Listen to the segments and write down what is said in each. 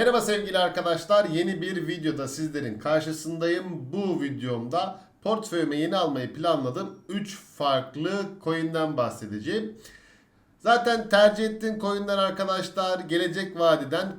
Merhaba sevgili arkadaşlar. Yeni bir videoda sizlerin karşısındayım. Bu videomda portföyüme yeni almayı planladığım 3 farklı coin'den bahsedeceğim. Zaten tercih ettiğim coin'ler arkadaşlar gelecek vadeden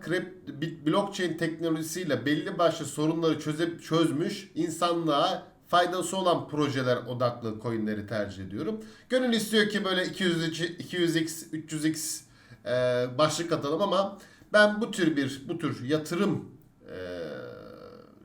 blockchain teknolojisiyle belli başlı sorunları çözüp çözmüş insanlığa faydası olan projeler odaklı coin'leri tercih ediyorum. Gönül istiyor ki böyle 200 200x 300x e, başlık atalım ama ben bu tür bir bu tür yatırım e,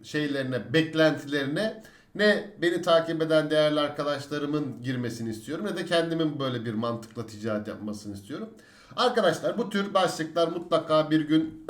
şeylerine, beklentilerine ne beni takip eden değerli arkadaşlarımın girmesini istiyorum ne de kendimin böyle bir mantıkla ticaret yapmasını istiyorum. Arkadaşlar bu tür başlıklar mutlaka bir gün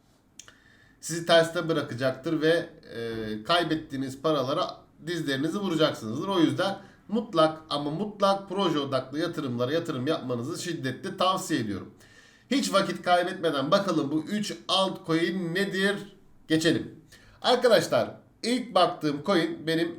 sizi terste bırakacaktır ve e, kaybettiğiniz paralara dizlerinizi vuracaksınızdır. O yüzden mutlak ama mutlak proje odaklı yatırımlara yatırım yapmanızı şiddetle tavsiye ediyorum. Hiç vakit kaybetmeden bakalım bu 3 altcoin nedir? Geçelim. Arkadaşlar ilk baktığım coin benim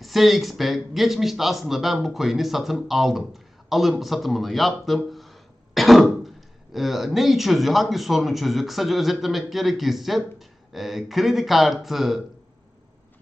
SXP. Geçmişte aslında ben bu coin'i satın aldım. Alım satımını yaptım. Ee, neyi çözüyor? Hangi sorunu çözüyor? Kısaca özetlemek gerekirse e, kredi kartı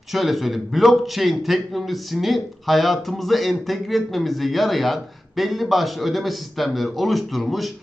şöyle söyleyeyim. Blockchain teknolojisini hayatımıza entegre etmemize yarayan belli başlı ödeme sistemleri oluşturmuş e,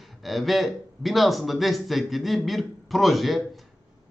ve Binance'ın desteklediği bir proje.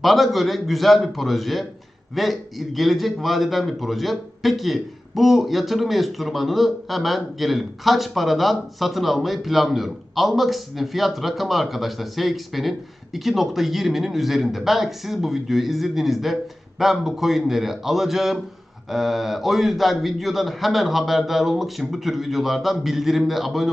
Bana göre güzel bir proje ve gelecek vadeden bir proje. Peki bu yatırım enstrümanını hemen gelelim. Kaç paradan satın almayı planlıyorum? Almak istediğim fiyat rakamı arkadaşlar SXP'nin 2.20'nin üzerinde. Belki siz bu videoyu izlediğinizde ben bu coinleri alacağım. Ee, o yüzden videodan hemen haberdar olmak için bu tür videolardan bildirimle abone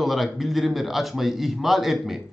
olarak bildirimleri açmayı ihmal etmeyin.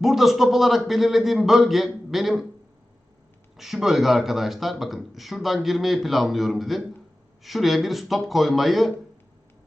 Burada stop olarak belirlediğim bölge benim şu bölge arkadaşlar. Bakın şuradan girmeyi planlıyorum dedim. Şuraya bir stop koymayı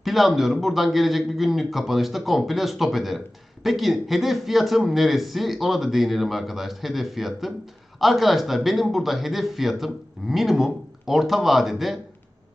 planlıyorum. Buradan gelecek bir günlük kapanışta komple stop ederim. Peki hedef fiyatım neresi? Ona da değinelim arkadaşlar. Hedef fiyatım. Arkadaşlar benim burada hedef fiyatım minimum orta vadede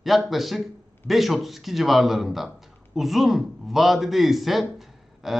yaklaşık 5.32 civarlarında. Uzun vadede ise ee,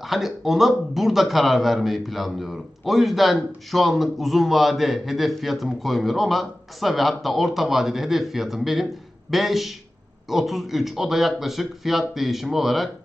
hani ona burada karar vermeyi planlıyorum. O yüzden şu anlık uzun vade hedef fiyatımı koymuyorum ama kısa ve hatta orta vadede hedef fiyatım benim 5.33. O da yaklaşık fiyat değişimi olarak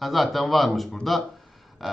ha zaten varmış burada. Ee,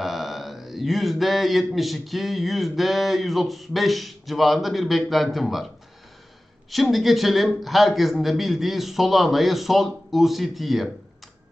%72, %135 civarında bir beklentim var. Şimdi geçelim herkesin de bildiği Solana'ya, Sol UCT'ye.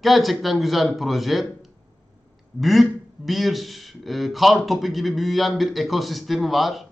Gerçekten güzel bir proje. Büyük bir e, kar topu gibi büyüyen bir ekosistemi var.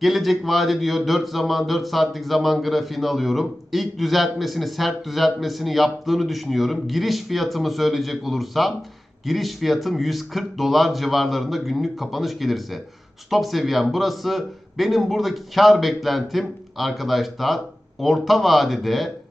Gelecek vaat ediyor. 4 zaman 4 saatlik zaman grafiğini alıyorum. İlk düzeltmesini, sert düzeltmesini yaptığını düşünüyorum. Giriş fiyatımı söyleyecek olursam giriş fiyatım 140 dolar civarlarında günlük kapanış gelirse. Stop seviyem burası. Benim buradaki kar beklentim arkadaşlar orta vadede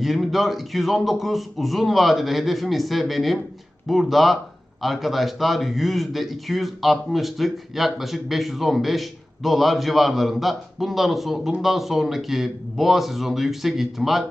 24 219 uzun vadede hedefim ise benim burada arkadaşlar %260'lık yaklaşık 515 dolar civarlarında. Bundan so- bundan sonraki boğa sezonunda yüksek ihtimal e,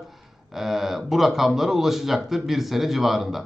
bu rakamlara ulaşacaktır bir sene civarında.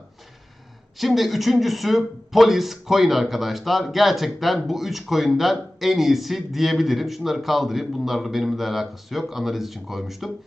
Şimdi üçüncüsü Polis Coin arkadaşlar. Gerçekten bu üç coin'den en iyisi diyebilirim. Şunları kaldırayım. Bunlarla benim de alakası yok. Analiz için koymuştum.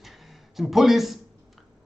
Şimdi Polis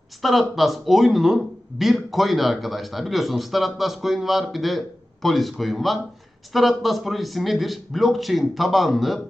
Star Atlas oyununun bir coin arkadaşlar. Biliyorsunuz Star Atlas coin var bir de Polis coin var. Star Atlas projesi nedir? Blockchain tabanlı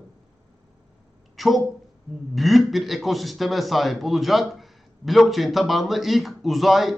çok büyük bir ekosisteme sahip olacak. Blockchain tabanlı ilk uzay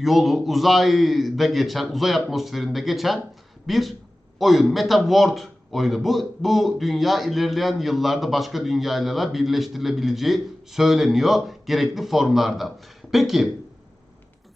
yolu, uzayda geçen, uzay atmosferinde geçen bir oyun. Meta World oyunu bu. Bu dünya ilerleyen yıllarda başka dünyayla birleştirilebileceği söyleniyor gerekli formlarda. Peki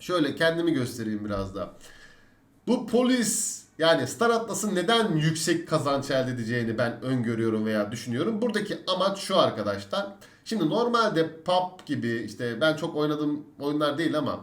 şöyle kendimi göstereyim biraz da. Bu polis yani Star Atlas'ın neden yüksek kazanç elde edeceğini ben öngörüyorum veya düşünüyorum. Buradaki amaç şu arkadaşlar. Şimdi normalde PUB gibi işte ben çok oynadığım oyunlar değil ama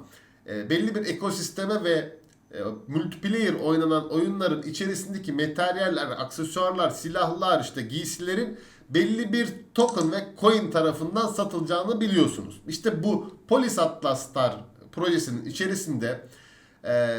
e, belli bir ekosisteme ve e, multiplayer oynanan oyunların içerisindeki materyaller, aksesuarlar, silahlar, işte giysilerin belli bir token ve coin tarafından satılacağını biliyorsunuz. İşte bu Polis Atlaslar projesinin içerisinde e,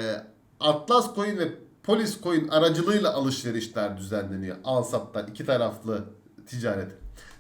Atlas Coin ve Polis Coin aracılığıyla alışverişler düzenleniyor. Al sattan iki taraflı ticaret.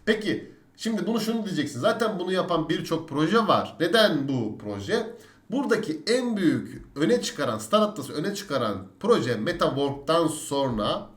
Peki şimdi bunu şunu diyeceksin. Zaten bunu yapan birçok proje var. Neden bu proje? Buradaki en büyük öne çıkaran, Startup'ta öne çıkaran proje Metawork'tan sonra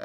ee,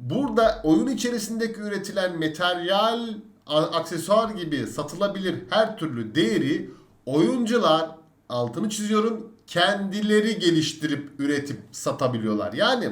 Burada oyun içerisindeki üretilen materyal, aksesuar gibi satılabilir her türlü değeri oyuncular altını çiziyorum kendileri geliştirip üretip satabiliyorlar. Yani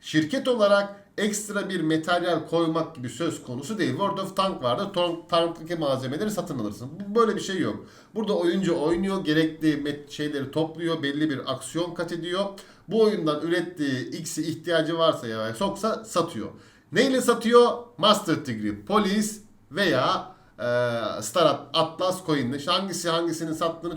şirket olarak ekstra bir materyal koymak gibi söz konusu değil. World of Tank vardı. Tank, tanktaki malzemeleri satın alırsın. Böyle bir şey yok. Burada oyuncu oynuyor, gerekli şeyleri topluyor, belli bir aksiyon kat ediyor. Bu oyundan ürettiği X'i ihtiyacı varsa ya soksa satıyor. Neyle satıyor? Master Degree, Polis veya e, Star Atlas Coin'le. İşte hangisi hangisinin sattığını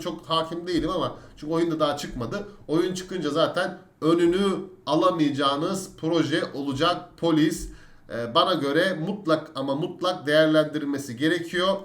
çok hakim değilim ama çünkü oyunda daha çıkmadı. Oyun çıkınca zaten önünü alamayacağınız proje olacak Polis. E, bana göre mutlak ama mutlak değerlendirilmesi gerekiyor.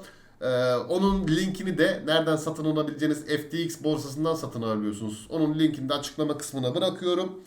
Ee, onun linkini de nereden satın alabileceğiniz FTX borsasından satın alabiliyorsunuz. Onun linkini de açıklama kısmına bırakıyorum.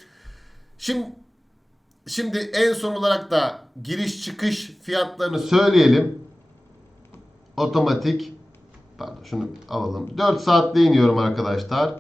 Şimdi şimdi en son olarak da giriş çıkış fiyatlarını söyleyelim. Otomatik pardon şunu alalım. 4 saatte iniyorum arkadaşlar.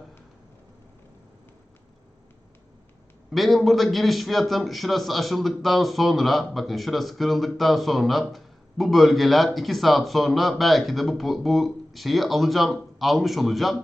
Benim burada giriş fiyatım şurası aşıldıktan sonra bakın şurası kırıldıktan sonra bu bölgeler 2 saat sonra belki de bu bu şeyi alacağım almış olacağım.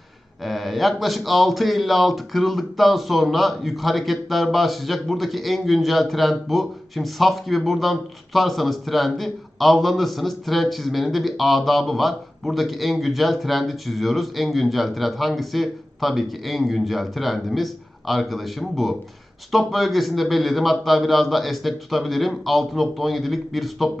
Ee, yaklaşık 6.56 kırıldıktan sonra yük hareketler başlayacak. Buradaki en güncel trend bu. Şimdi saf gibi buradan tutarsanız trendi avlanırsınız. Trend çizmenin de bir adabı var. Buradaki en güncel trendi çiziyoruz. En güncel trend hangisi? Tabii ki en güncel trendimiz arkadaşım bu. Stop bölgesinde belirledim. Hatta biraz daha esnek tutabilirim. 6.17'lik bir stop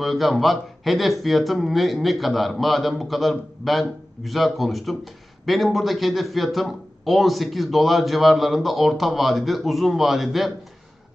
bölgem var. Hedef fiyatım ne, ne kadar? Madem bu kadar ben güzel konuştum. Benim buradaki hedef fiyatım 18 dolar civarlarında orta vadede, uzun vadede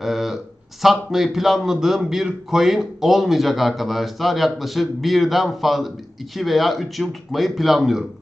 e, satmayı planladığım bir coin olmayacak arkadaşlar. Yaklaşık birden fazla 2 veya 3 yıl tutmayı planlıyorum.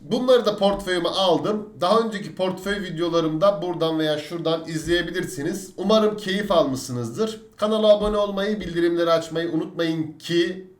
Bunları da portföyüme aldım. Daha önceki portföy videolarımda buradan veya şuradan izleyebilirsiniz. Umarım keyif almışsınızdır. Kanala abone olmayı, bildirimleri açmayı unutmayın ki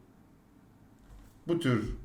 bu tür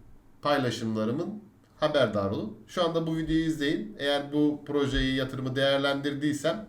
paylaşımlarımın haberdar olun. Şu anda bu videoyu izleyin. Eğer bu projeyi, yatırımı değerlendirdiysem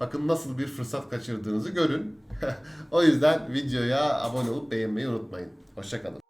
bakın nasıl bir fırsat kaçırdığınızı görün. o yüzden videoya abone olup beğenmeyi unutmayın. Hoşçakalın.